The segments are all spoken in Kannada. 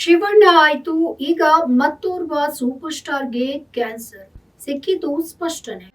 ಶಿವಣ್ಣ ಆಯ್ತು. ಈಗ ಮತ್ತೋರ್ವ ಸೂಪರ್ ಸ್ಟಾರ್ಗೆ ಕ್ಯಾನ್ಸರ್. ಸಿಕ್ಕಿತು ಸ್ಪಷ್ಟನೆ.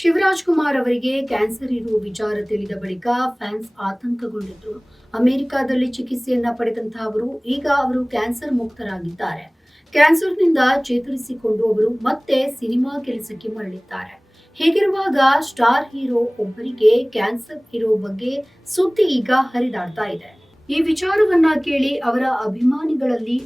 ಶಿವರಾಜ್ ಕುಮಾರ್ ಅವರಿಗೆ ಕ್ಯಾನ್ಸರ್ ಇರುವ ವಿಚಾರ ತಿಳಿದ ಬಳಿಕ ಫ್ಯಾನ್ಸ್ ಆತಂಕಗೊಂಡಿದ್ರು. ಅಮೆರಿಕಾದಲ್ಲಿ ಚಿಕಿತ್ಸೆಯನ್ನ ಪಡೆದಂತಹ ಅವರು ಈಗ ಅವರು ಕ್ಯಾನ್ಸರ್ ಮುಕ್ತರಾಗಿದ್ದಾರೆ. ಕ್ಯಾನ್ಸರ್ನಿಂದ ಚೇತರಿಸಿಕೊಂಡು ಅವರು ಮತ್ತೆ ಸಿನಿಮಾ ಕೆಲಸಕ್ಕೆ ಮರಳಿದ್ದಾರೆ. ಹೀಗಿರುವಾಗ ಸ್ಟಾರ್ ಹೀರೋ ಒಬ್ಬರಿಗೆ ಕ್ಯಾನ್ಸರ್ ಇರೋ ಬಗ್ಗೆ ಸುದ್ದಿ ಈಗ ಹರಿದಾಡ್ತಾ ಇದೆ. ಈ ವಿಚಾರವನ್ನ ಕೇಳಿ ಅವರ ಅಭಿಮಾನಿಗಳಲ್ಲಿ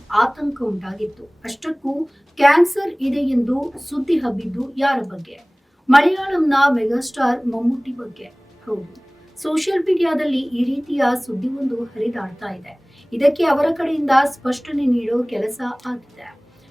ಆತಂಕ ಉಂಟಾಗಿತ್ತು. ಅಷ್ಟಕ್ಕೂ ಕ್ಯಾನ್ಸರ್ ಇದೆ ಎಂದು ಸುದ್ದಿ ಹಬ್ಬಿದ್ದು ಯಾರ ಬಗ್ಗೆ? ಮಲಯಾಳಂನ ಮೆಗಾಸ್ಟಾರ್ ಮಮ್ಮೂಟಿ ಬಗ್ಗೆ. ಹೌದು. ಸೋಷಿಯಲ್ ಮೀಡಿಯಾದಲ್ಲಿ ಈ ರೀತಿಯ ಸುದ್ದಿ ಒಂದು ಹರಿದಾಡ್ತಾ ಇದೆ. ಇದಕ್ಕೆ ಅವರ ಕಡೆಯಿಂದ ಸ್ಪಷ್ಟನೆ ನೀಡೋ ಕೆಲಸ ಆಗಿದೆ.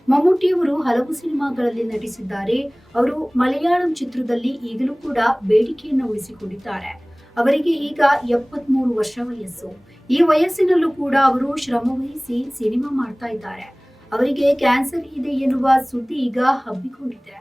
ಮಮ್ಮೂಟಿಯವರು ಹಲವು ಸಿನಿಮಾಗಳಲ್ಲಿ ನಟಿಸಿದ್ದಾರೆ. ಅವರು ಮಲಯಾಳಂ ಚಿತ್ರದಲ್ಲಿ ಈಗಲೂ ಕೂಡ ಬೇಡಿಕೆಯನ್ನು ಉಳಿಸಿಕೊಂಡಿದ್ದಾರೆ. ಅವರಿಗೆ ಈಗ ಎಪ್ಪತ್ಮೂರು ವರ್ಷ ವಯಸ್ಸು. ಈ ವಯಸ್ಸಿನಲ್ಲೂ ಕೂಡ ಅವರು ಶ್ರಮವಹಿಸಿ ಸಿನಿಮಾ ಮಾಡ್ತಾ ಇದ್ದಾರೆ. ಅವರಿಗೆ ಕ್ಯಾನ್ಸರ್ ಇದೆ ಎನ್ನುವ ಸುದ್ದಿ ಈಗ ಹಬ್ಬಿಕೊಂಡಿದೆ.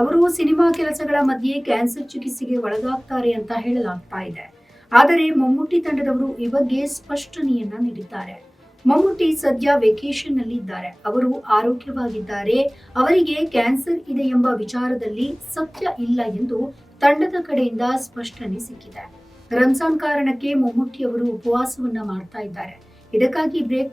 ಅವರು ಸಿನಿಮಾ ಕೆಲಸಗಳ ಮಧ್ಯೆ ಕ್ಯಾನ್ಸರ್ ಚಿಕಿತ್ಸೆಗೆ ಒಳಗಾಗ್ತಾರೆ ಅಂತ ಹೇಳಲಾಗ್ತಾ ಇದೆ. ಆದರೆ ಮಮ್ಮೂಟಿ ತಂಡದವರು ಈ ಬಗ್ಗೆ ಸ್ಪಷ್ಟನೆಯನ್ನ ನೀಡಿದ್ದಾರೆ. ಮಮ್ಮೂಟಿ ಸದ್ಯ ವೆಕೇಶನ್ನಲ್ಲಿ ಇದ್ದಾರೆ ಅವರು ಆರೋಗ್ಯವಾಗಿದ್ದಾರೆ. ಅವರಿಗೆ ಕ್ಯಾನ್ಸರ್ ಇದೆ ಎಂಬ ವಿಚಾರದಲ್ಲಿ ಸತ್ಯ ಇಲ್ಲ ಎಂದು ತಂಡದ ಕಡೆಯಿಂದ ಸ್ಪಷ್ಟನೆ ಸಿಕ್ಕಿದೆ. ರಂಜಾನ್ ಕಾರಣಕ್ಕೆ ಮಮ್ಮೂಟಿ ಅವರು ಉಪವಾಸವನ್ನ ಮಾಡ್ತಾ ಇದ್ದಾರೆ. ಇದಕ್ಕಾಗಿ ಬ್ರೇಕ್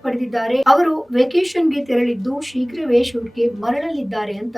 ಪಡೆದಿದ್ದಾರೆ. ಅವರು ವೆಕೇಶನ್ಗೆ ತೆರಳಿದ್ದು ಶೀಘ್ರವೇ ಶೂಟ್ಗೆ ಮರಳಲಿದ್ದಾರೆ ಅಂತ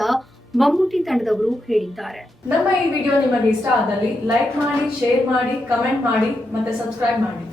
ಮಮ್ಮೂಟಿ ತಂಡದವರು ಹೇಳಿದ್ದಾರೆ. ನಮ್ಮ ಈ ವಿಡಿಯೋ ನಿಮಗೆ ಇಷ್ಟ ಆದಲ್ಲಿ ಲೈಕ್ ಮಾಡಿ, ಶೇರ್ ಮಾಡಿ, ಕಮೆಂಟ್ ಮಾಡಿ ಮತ್ತೆ ಸಬ್ಸ್ಕ್ರೈಬ್ ಮಾಡಿ.